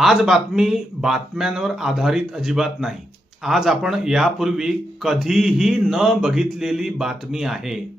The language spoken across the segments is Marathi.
आज बातमी बातम्यांवर आधारित अजिबात नाही. आज आपण यापूर्वी कधीही न बघितलेली बातमी आहे.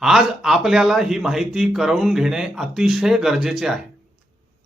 आज आपल्याला ही माहिती करवून घेणे अतिशय गरजेचे आहे.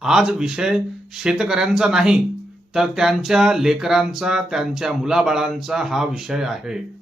आज विषय शेतकऱ्यांचा नाही तर त्यांच्या लेकरांचा त्यांच्या मुलाबाळांचा हा विषय आहे.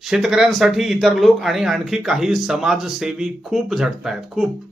शेतकऱ्यांसाठी इतर लोक आणि आणखी काही समाजसेवी खूप झटतायत खूप.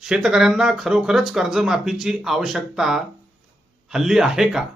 शेतकऱ्यांना खरोखरच कर्जमाफीची आवश्यकता हल्ली आहे का?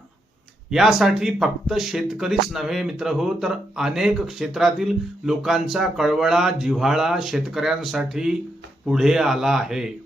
यासाठी फक्त शेतकरीच नव्हे मित्र हो तर अनेक क्षेत्रातील लोकांचा कळवळा जिव्हाळा शेतकऱ्यांसाठी पुढे आला आहे.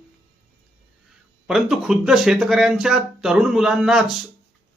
परंतु खुद्द शेतकऱ्यांच्या तरुण मुलांनाच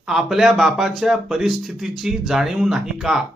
आपल्या बापाच्या परिस्थितीची जाणीव नाही का?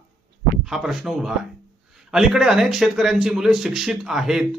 हा प्रश्न उभा आहे. अलीकडे अनेक शेतकऱ्यांची मुले शिक्षित आहेत.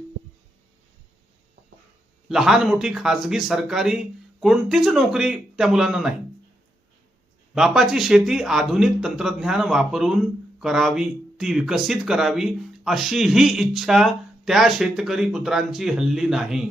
लहान मोठी खाजगी सरकारी कोणतीच नोकरी त्या मुलांना नाही. बापाची शेती आधुनिक तंत्रज्ञान वापरून करावी ती विकसित करावी अशी ही इच्छा त्या शेतकरी पुत्रांची हल्ली नाही.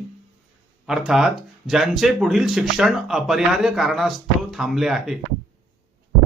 अर्थात ज्यांचे पुढील शिक्षण अपरिहार्य कारणास्तव थांबले आहे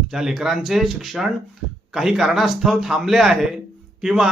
ज्या लेकरांचे शिक्षण काही कारणास्तव थांबले आहे किंवा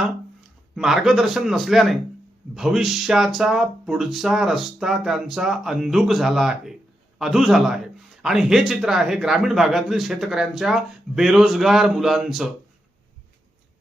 मार्गदर्शन नसल्याने भविष्याचा पुढचा रस्ता त्यांचा अंधुक झाला आहे अधू झाला आहे. आणि हे चित्र आहे ग्रामीण भागातील शेतकऱ्यांच्या बेरोजगार मुलांचं.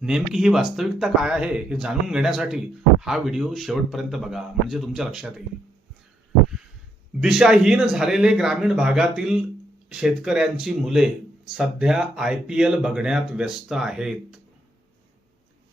नेमकी ही वास्तविकता काय आहे हे जाणून घेण्यासाठी हा व्हिडिओ शेवटपर्यंत बघा म्हणजे तुमच्या लक्षात येईल. दिशाहीन झालेले ग्रामीण भागातील शेतकऱ्यांची मुले सध्या आय पी एल बघण्यात व्यस्त आहेत.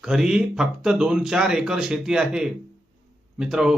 घरी फक्त दोन चार एकर शेती आहे. मित्र हो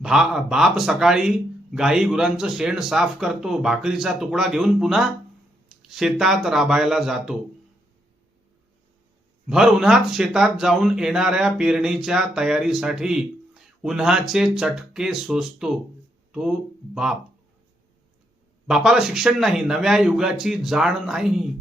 भा बाप सकाळी गाई गुरांचं शेण साफ करतो भाकरीचा तुकडा घेऊन पुन्हा शेतात राबायला जातो. भर उन्हात शेतात जाऊन येणाऱ्या पेरणीच्या तयारीसाठी उन्हाचे चटके सोसतो तो बाप. बापाला शिक्षण नाही नव्या युगाची जाण नाही.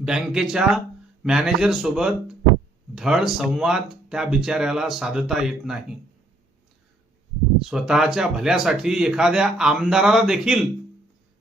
बँकेच्या मॅनेजर सोबत धड संवाद त्या बिचाऱ्याला साधता येत नाही. स्वतःच्या भल्यासाठी एखाद्या आमदाराला देखील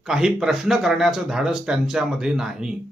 काही प्रश्न करण्याचं धाडस त्यांच्यामध्ये नाही.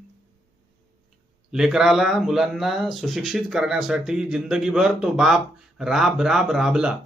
लेकराला मुलांना सुशिक्षित करण्यासाठी जिंदगीभर तो बाप राब राब राबला.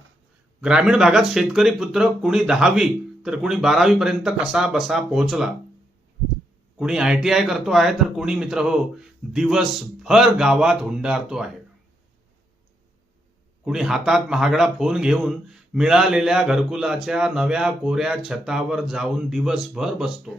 ग्रामीण भागात शेतकरी पुत्र कुणी दहावी तर कुणी बारावी पर्यंत कसा बसा पोहोचला. कुणी आय टी आय करतो आहे तर कुणी मित्र हो दिवसभर गावात हुंडारतो आहे. कुणी हातात महागडा फोन घेऊन मिळालेल्या घरकुलाच्या नव्या कोऱ्या छतावर जाऊन दिवसभर बसतो.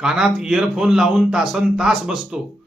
कानात इयरफोन लावून तासन तास बसतो.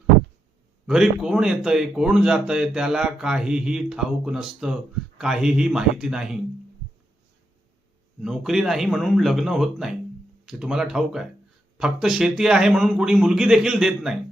घरी कोण येतंय कोण जातंय त्याला काहीही ठाऊक नसतं काहीही माहिती नाही. नोकरी नाही म्हणून लग्न होत नाही. हे तुम्हाला ठाऊक आहे. फक्त शेती आहे म्हणून कुणी मुलगी देखील देत नाही.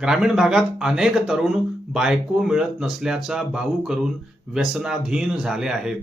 ग्रामीण भागात अनेक तरुण बायको मिळत नसल्याचा बाऊ करून व्यसनाधीन झाले आहेत.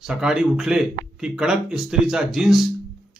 सकाळी उठले की कडक इस्त्रीचा जीन्स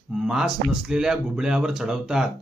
मास नसलेल्या गुबळ्यावर चढवतात.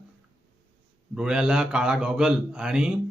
डोळ्याला काळा गॉगल आणि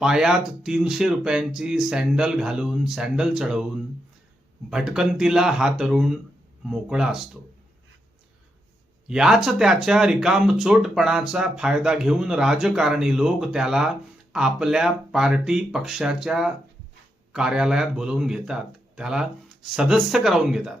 पायात तीनशे रुपयांची सँडल घालून सँडल चढवून भटकंतीला हा तरुण मोकळा असतो. याच त्याच्या रिकामचोटपणाचा फायदा घेऊन राजकारणी लोक त्याला आपल्या पार्टी पक्षाच्या कार्यालयात बोलवून घेतात. त्याला सदस्य करावून घेतात.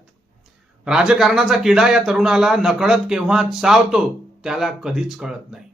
राजकारणाचा किडा या तरुणाला नकळत केव्हा चावतो त्याला कधीच कळत नाही.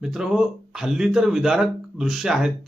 मित्र हो हल्ली तर विदारक दृश्य आहेत.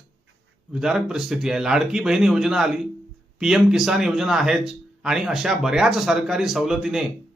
विदारक परिस्थिती आहे. लाडकी बहीण योजना आली पीएम किसान योजना आहेच आणि अशा बऱ्याच सरकारी सवलतीने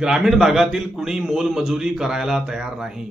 ग्रामीण भागातील कुणी मोलमजुरी करायला तयार नाही.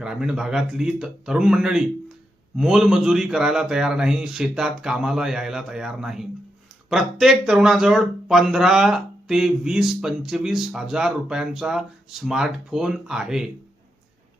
ग्रामीण भागातली तरुण मंडळी मोलमजुरी करायला तयार नाही शेतात कामाला यायला तयार नाही. प्रत्येक तरुणाजवळ पंधरा ते वीस पंचवीस हजार रुपयांचा स्मार्टफोन आहे.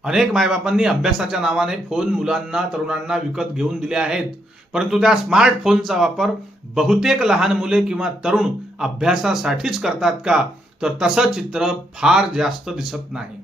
अनेक मायबापांनी अभ्यासाच्या नावाने फोन मुलांना तरुणांना विकत घेऊन दिले आहेत. परंतु त्या स्मार्टफोनचा वापर बहुतेक लहान मुले किंवा तरुण अभ्यासासाठीच करतात का? तर तसं चित्र फार जास्त दिसत नाही.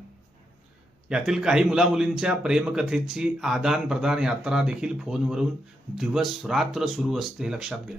यातील काही मुलामुलींच्या प्रेमकथेची आदान प्रदान यात्रा देखील फोनवरून दिवस रात्र सुरू असते हे लक्षात घ्या.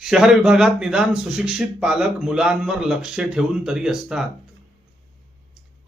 शहर विभागात निदान सुशिक्षित पालक मुलांवर लक्ष ठेवून तरी असतात.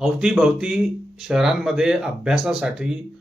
अवतीभवती शहरांमध्ये अभ्यासासाठी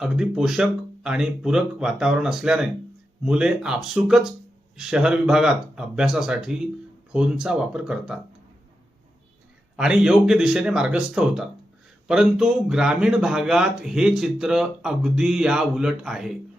अगदी पोषक आणि पूरक वातावरण असल्याने मुले आपसुकच शहर विभागात अभ्यासासाठी फोनचा वापर करतात. आणि योग्य दिशेने मार्गस्थ होतात. परंतु ग्रामीण भागात हे चित्र अगदी या उलट आहे.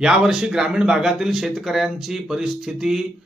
यावर्षी ग्रामीण भागातील शेतकऱ्यांची परिस्थिती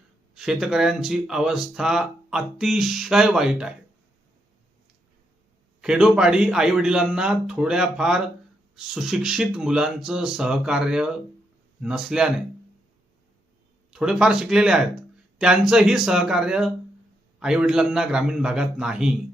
शेतकऱ्यांची अवस्था अतिशय वाईट आहे. खेडोपाडी आई वडिलांना थोड्याफार सुशिक्षित मुलांचं सहकार्य नसल्याने थोडेफार शिकलेले आहेत. त्यांचंही सहकार्य आईवडिलांना ग्रामीण भागात नाही.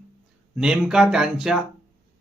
नेमका त्यांच्या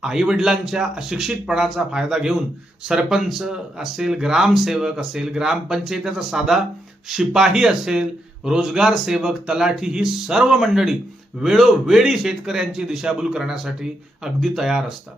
आईवडिलांच्या अशिक्षितपणाचा फायदा घेऊन सरपंच असेल ग्रामसेवक असेल ग्रामपंचायतीचा साधा शिपाही असेल रोजगार सेवक तलाठी ही सर्व मंडळी वेळोवेळी शेतकऱ्यांची दिशाभूल करण्यासाठी अगदी तयार असतात.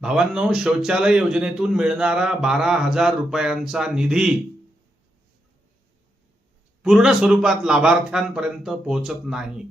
भावांनो शौचालय योजनेतून मिळणारा बारा हजार रुपयांचा निधी पूर्ण स्वरूपात लाभार्थ्यांपर्यंत पोहोचत नाही.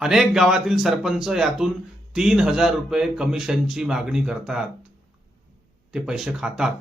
अनेक गावातील सरपंच यातून तीन हजार रुपये कमिशनची मागणी करतात. ते पैसे खातात.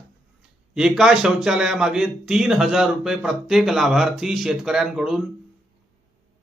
एका शौचालयामागे तीन हजार रुपये प्रत्येक लाभार्थी शेतकऱ्यांकडून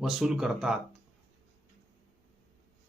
वसूल करतात.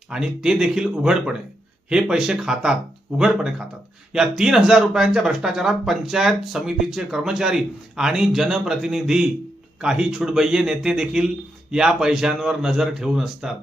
आणि ते देखील उघडपणे हे पैसे खातात उघडपणे खातात. या तीन हजार रुपयांच्या भ्रष्टाचारात पंचायत समितीचे कर्मचारी आणि जनप्रतिनिधी काही छुडबैये नेते देखील या पैशांवर नजर ठेवून असतात.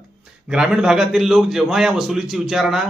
ग्रामीण भागातील लोक जेव्हा या वसुलीची विचारणा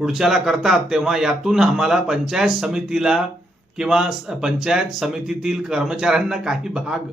पुढच्याला करतात तेव्हा यातून आम्हाला पंचायत समितीला किंवा पंचायत समितीतील कर्मचाऱ्यांना काही भाग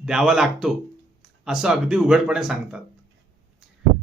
द्यावा लागतो असं अगदी उघडपणे सांगतात.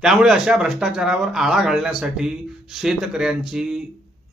त्यामुळे अशा भ्रष्टाचारावर आळा घालण्यासाठी शेतकऱ्यांची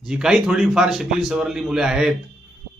जी काही थोडीफार शिकली सवरली मुले आहेत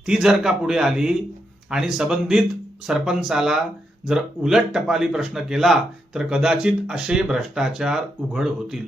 ती जर का पुढे आली आणि संबंधित सरपंचाला जर उलट टपाली प्रश्न केला तर कदाचित असे भ्रष्टाचार उघड होतील.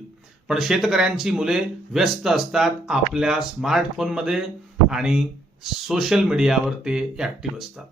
पण शेतकऱ्यांची मुले व्यस्त असतात आपल्या स्मार्टफोनमध्ये आणि सोशल मीडियावर ते ऍक्टिव्ह असतात.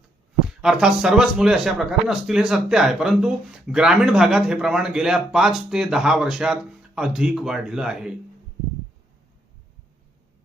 अर्थात सर्वच मुले अशा प्रकारे नसतील हे सत्य आहे परंतु ग्रामीण भागात हे प्रमाण गेल्या पाच ते दहा वर्षात अधिक वाढलं आहे.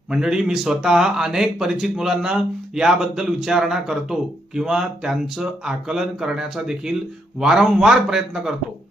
मंडळी मी स्वतः अनेक परिचित मुलांना याबद्दल विचारणा करतो किंवा त्यांचं आकलन करण्याचा देखील वारंवार प्रयत्न करतो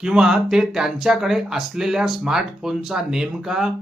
किंवा ते त्यांच्याकडे असलेल्या स्मार्टफोनचा नेमका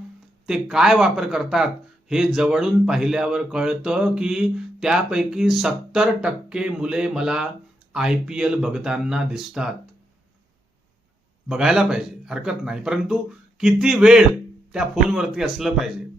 ते काय वापर करतात हे जवळून पाहिल्यावर कळतं की त्यापैकी सत्तर टक्के मुले मला आय पी एल बघताना दिसतात. बघायला पाहिजे हरकत नाही. परंतु किती वेळ त्या फोनवरती असलं पाहिजे?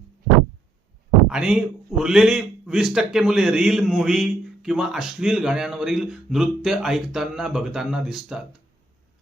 आणि उरलेली वीस टक्के मुले रील मूव्ही किंवा अश्लील गाण्यांवरील नृत्य ऐकताना बघताना दिसतात.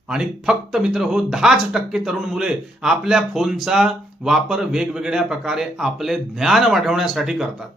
आणि फक्त मित्र हो दहाच टक्के तरुण मुले आपल्या फोनचा वापर वेगवेगळ्या प्रकारे आपले ज्ञान वाढवण्यासाठी करतात.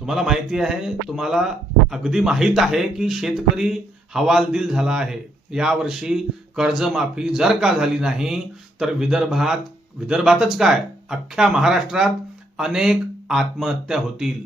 तुम्हाला माहिती आहे तुम्हाला अगदी माहीत आहे की शेतकरी हवालदिल झाला आहे. यावर्षी कर्जमाफी जर का झाली नाही तर विदर्भात विदर्भातच काय? अख्ख्या महाराष्ट्रात अनेक आत्महत्या होतील.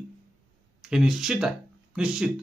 हे निश्चित आहे. निश्चित.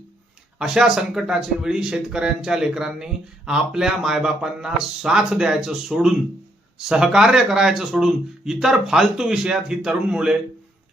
अशा संकटाच्या वेळी शेतकऱ्यांच्या लेकरांनी आपल्या मायबापांना साथ द्यायचं सोडून सहकार्य करायचं सोडून इतर फालतू विषयात ही तरुण मुले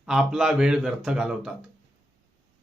आपला वेळ व्यर्थ घालवतात.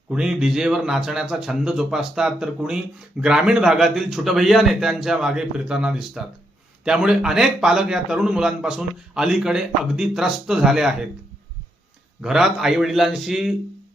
कुणी डीजेवर नाचण्याचा छंद जोपासतात तर कुणी ग्रामीण भागातील छुटभैया नेत्यांच्या मागे फिरताना दिसतात. त्यामुळे अनेक पालक या तरुण मुलांपासून अलीकडे अगदी त्रस्त झाले आहेत. घरात आई वडिलांशी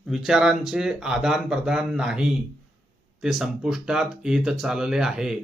विचारांचे आदान प्रदान नाही ते संपुष्टात येत चालले आहे.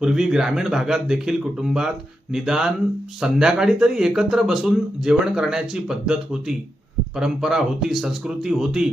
पूर्वी ग्रामीण भागात देखील कुटुंबात निदान संध्याकाळी तरी एकत्र बसून जेवण करण्याची पद्धत होती परंपरा होती संस्कृती होती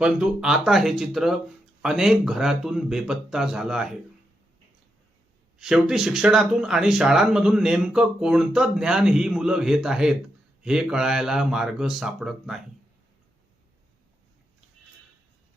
परंतु आता हे चित्र अनेक घरातून बेपत्ता झालं आहे. शेवटी शिक्षणातून आणि शाळांमधून नेमकं कोणतं ज्ञान ही मुलं घेत आहेत हे कळायला मार्ग सापडत नाही.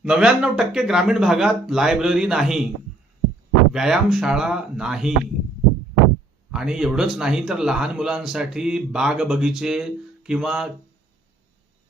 नव्याण्णव टक्के ग्रामीण भागात लायब्ररी नाही व्यायामशाळा नाही. आणि एवढंच नाही तर लहान मुलांसाठी बाग बगीचे किंवा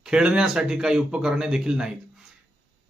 खेळण्यासाठी काही उपकरणे देखील नाहीत.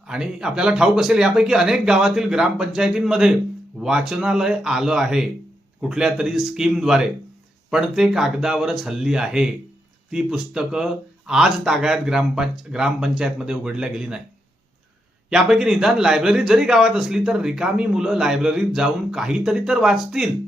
आणि आपल्याला ठाऊक असेल यापैकी अनेक गावातील ग्रामपंचायतींमध्ये वाचनालय आलं आहे कुठल्या तरी स्कीमद्वारे. पण ते कागदावरच हल्ली आहे. ती पुस्तकं आज तागायत ग्रामपंच ग्रामपंचायतमध्ये उघडल्या गेली नाही यापैकी निदान लायब्ररी जरी गावात असली तर रिकामी मुलं लायब्ररीत जाऊन काहीतरी तर वाचतील.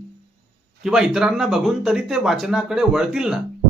किंवा इतरांना बघून तरी ते वाचनाकडे वळतील ना.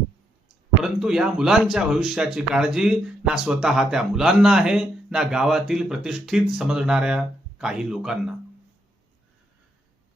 परंतु या मुलांच्या भविष्याची काळजी ना स्वतः त्या मुलांना आहे ना गावातील प्रतिष्ठित समजणाऱ्या काही लोकांना.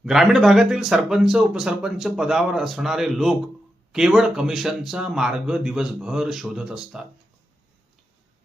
ग्रामीण भागातील सरपंच उपसरपंच पदावर असणारे लोक केवळ कमिशनचा मार्ग दिवसभर शोधत असतात.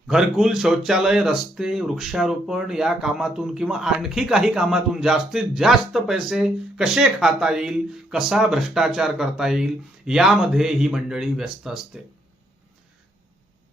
घरकुल शौचालय रस्ते वृक्षारोपण या कामातून किंवा आणखी काही कामातून जास्तीत जास्त पैसे कसे खाता येईल कसा भ्रष्टाचार करता येईल यामध्ये ही मंडळी व्यस्त असते.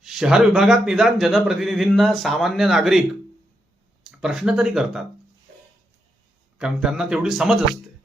शहर विभागात निदान जनप्रतिनिधींना सामान्य नागरिक प्रश्न तरी करतात. कारण त्यांना तेवढी समज असते.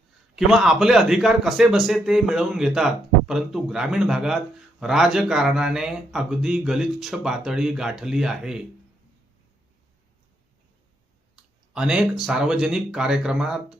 किंवा आपले अधिकार कसे बसे ते मिळवून घेतात. परंतु ग्रामीण भागात राजकारणाने अगदी गलिच्छ पातळी गाठली आहे. अनेक सार्वजनिक कार्यक्रमात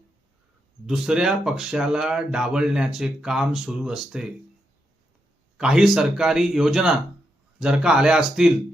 दुसऱ्या पक्षाला डावलण्याचे काम सुरू असते. काही सरकारी योजना जर का आल्या असतील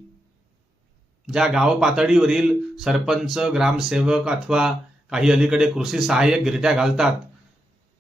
ज्या गाव पातळीवरील सरपंच ग्रामसेवक अथवा काही अलीकडे कृषी सहाय्यक गिरट्या घालतात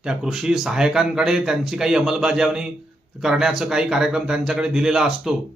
त्या कृषी सहाय्यकांकडे त्यांची काही अंमलबजावणी करण्याचं काही कार्यक्रम त्यांच्याकडे दिलेला असतो.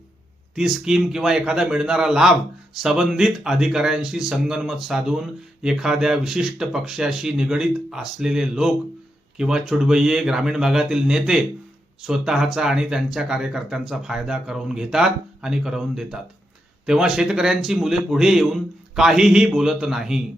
ती स्कीम किंवा एखादा मिळणारा लाभ संबंधित अधिकाऱ्यांशी संगनमत साधून एखाद्या विशिष्ट पक्षाशी निगडीत असलेले लोक किंवा चुडबैये ग्रामीण भागातील नेते स्वतःचा आणि त्यांच्या कार्यकर्त्यांचा फायदा करवून घेतात आणि करवून देतात. तेव्हा शेतकऱ्यांची मुले पुढे येऊन काहीही बोलत नाही.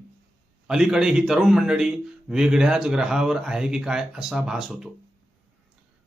अलीकडे ही तरुण मंडळी वेगळ्याच ग्रहावर आहे की काय असा भास होतो.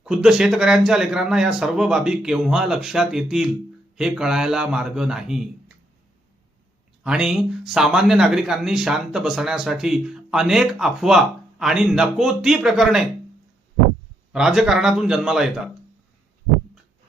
खुद्द शेतकऱ्यांच्या लेकरांना या सर्व बाबी केव्हा लक्षात येतील हे कळायला मार्ग नाही. आणि सामान्य नागरिकांनी शांत बसण्यासाठी अनेक अफवा आणि नको ती प्रकरणे राजकारणातून जन्माला येतात.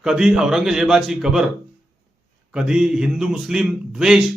कधी औरंगजेबाची कबर कधी हिंदू मुस्लिम द्वेष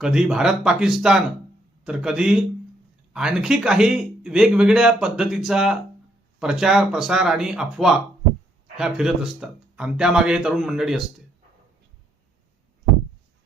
कधी भारत पाकिस्तान तर कधी आणखी काही वेगवेगळ्या पद्धतीचा प्रचार प्रसार आणि अफवा ह्या फिरत असतात. आणि त्यामागे हे तरुण मंडळी असते.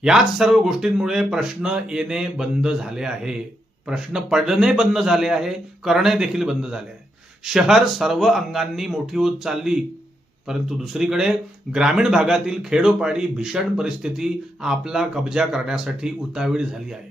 याच सर्व गोष्टींमुळे प्रश्न येणे बंद झाले आहे. प्रश्न पडणे बंद झाले आहे. करणे देखील बंद झाले आहे. शहर सर्व अंगांनी मोठी होत चालली. परंतु दुसरीकडे ग्रामीण भागातील खेडोपाडी भीषण परिस्थिती आपला कब्जा करण्यासाठी उतावीळ झाली आहे.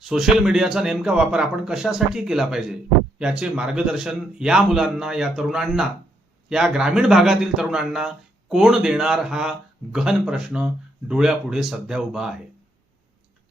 सोशल मीडियाचा नेमका वापर आपण कशासाठी केला पाहिजे? याचे मार्गदर्शन या मुलांना या तरुणांना या ग्रामीण भागातील तरुणांना कोण देणार हा गहन प्रश्न डोळ्यापुढे सध्या उभा आहे.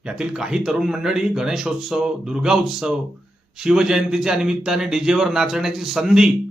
यातील काही तरुण मंडळी गणेशोत्सव दुर्गा उत्सव शिवजयंतीच्या निमित्ताने डीजेवर नाचण्याची संधी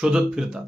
शोधत फिरतात.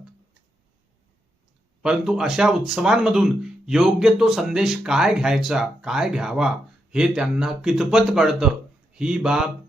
परंतु अशा उत्सवांमधून योग्य तो संदेश काय घ्यायचा काय घ्यावा हे त्यांना कितपत कळतं ही बाब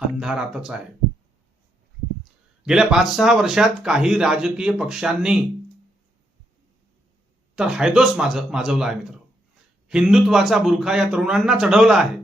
अंधारातच आहे. गेल्या पाच सहा वर्षात काही राजकीय पक्षांनी तर हायदोस माज माजवला आहे मित्र. हिंदुत्वाचा बुरखा या तरुणांना चढवला आहे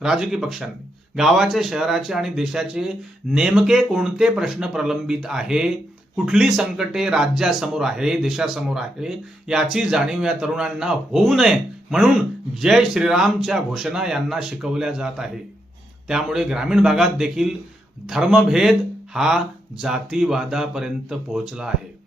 राजकीय पक्षांनी. गावाचे शहराचे आणि देशाचे नेमके कोणते प्रश्न प्रलंबित आहे कुठली संकटे राज्यासमोर आहे देशासमोर आहे याची जाणीव या तरुणांना होऊ नये म्हणून जय श्रीरामच्या घोषणा यांना शिकवल्या जात आहे. त्यामुळे ग्रामीण भागात देखील धर्मभेद हा जातीवादापर्यंत पोहोचला आहे.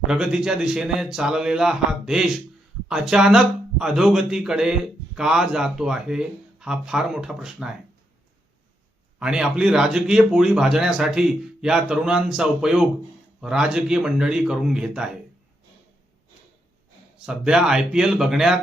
प्रगतीच्या दिशेने चाललेला हा देश अचानक अधोगतीकडे का जातो आहे हा फार मोठा प्रश्न आहे. आणि आपली राजकीय पोळी भाजण्यासाठी या तरुणांचा उपयोग राजकीय मंडळी करून घेत आहे. सध्या आय पी एल बघण्यात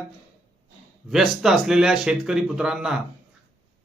व्यस्त असलेल्या शेतकरी पुत्रांना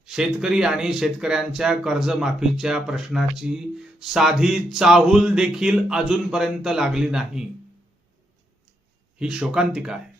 शेतकरी आणि शेतकऱ्यांच्या कर्जमाफीच्या प्रश्नाची साधी चाहूल देखील अजूनपर्यंत लागली नाही. ही शोकांतिका आहे.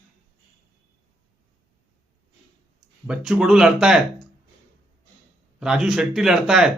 बच्चू कडू लढतायत. राजू शेट्टी लढतायत.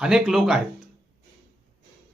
अनेक लोक आहेत.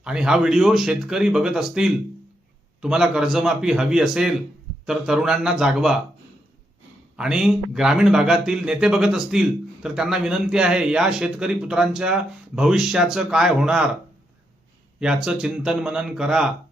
आणि हा व्हिडिओ शेतकरी बघत असतील तुम्हाला कर्जमाफी हवी असेल तर तरुणांना जागवा. आणि ग्रामीण भागातील नेते बघत असतील तर त्यांना विनंती आहे या शेतकरी पुत्रांच्या भविष्याचं काय होणार? याचं चिंतन मनन करा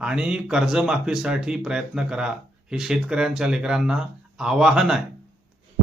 आणि कर्जमाफीसाठी प्रयत्न करा. हे शेतकऱ्यांच्या लेकरांना आवाहन आहे.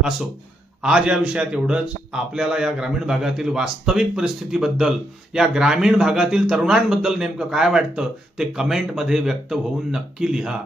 असो. आज या विषयात एवढंच. आपल्याला या ग्रामीण भागातील वास्तविक परिस्थितीबद्दल या ग्रामीण भागातील तरुणांबद्दल नेमकं काय वाटतं ते कमेंटमध्ये व्यक्त होऊन नक्की लिहा.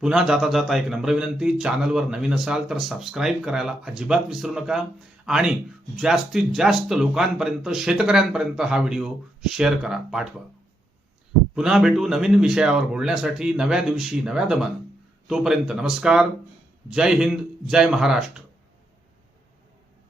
पुन्हा जाता जाता एक नम्र विनंती चॅनलवर नवीन असाल तर सबस्क्राईब करायला अजिबात विसरू नका आणि जास्तीत जास्त लोकांपर्यंत शेतकऱ्यांपर्यंत हा व्हिडिओ शेअर करा पाठवा. पुन्हा भेटू नवीन विषयावर बोलण्यासाठी नव्या दिवशी नव्या दमन. तोपर्यंत नमस्कार. जय हिंद जय महाराष्ट्र.